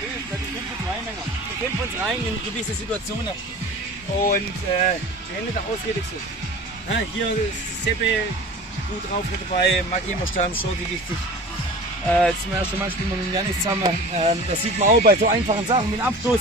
Wir kämpfen uns rein, in gewisse Situationen. Und äh, wir haben nicht eine Ausrede gesucht. Ja, hier ist Seppe gut drauf mit dabei, Maggi immer Stamm, Shorty wichtig. Äh, zum ersten Mal spielen wir mit Janis zusammen. Ähm, das sieht man auch bei so einfachen Sachen wie ein Abstoß.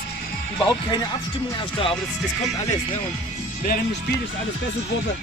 Überhaupt keine Abstimmung erst da, aber das, das kommt alles. Ne? Und während dem Spiel ist alles besser geworden.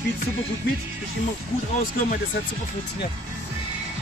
Spielt super gut mit, ist immer gut rausgekommen, das hat super funktioniert.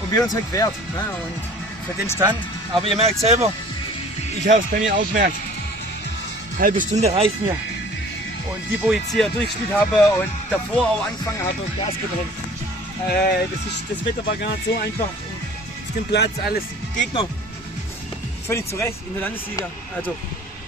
Und wir uns halt gewehrt. Ne? Und für den Stand. Aber ihr merkt selber, ich habe es bei mir auch gemerkt. Halbe Stunde reicht mir. Und die, wo ich jetzt hier durchgespielt habe und davor auch angefangen habe, Gas gebrannt. Äh, das, ist, das Wetter war gar nicht so einfach. Auf dem Platz alles Gegner. Völlig zu Recht in der Landesliga. Also,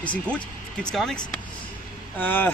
wir sind gut, gibt's gar nichts. Äh,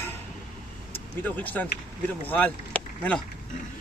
wieder Rückstand, wieder Moral. Männer,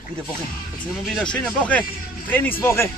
gute Woche. Jetzt sind wir wieder schöne Woche, Trainingswoche.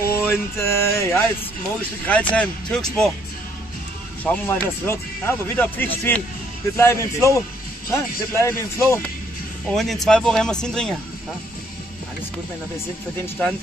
Und äh, ja, jetzt morgen spielt Kreilsheim, Türkspor. Schauen wir mal, was wird. Ja, aber wieder Pflichtspiel. Wir bleiben im Flow. Ja, wir bleiben im Flow. Und in zwei Wochen haben wir Sindringe. Ja, alles gut, Männer. Wir sind für den Stand,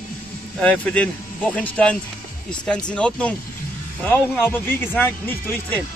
äh, für den Wochenstand ist ganz in Ordnung. Brauchen aber, wie gesagt, nicht durchdrehen.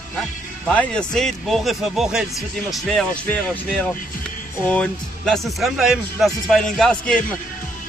Weil ihr seht, Woche für Woche, es wird immer schwerer, schwerer, schwerer. Und lasst uns dranbleiben, lasst uns weiterhin Gas geben.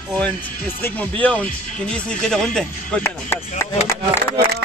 Und jetzt trinken wir ein Bier und genießen die dritte Runde. Gut, Männer. Passt. Ja.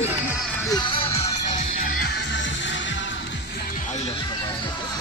ありがとうございます。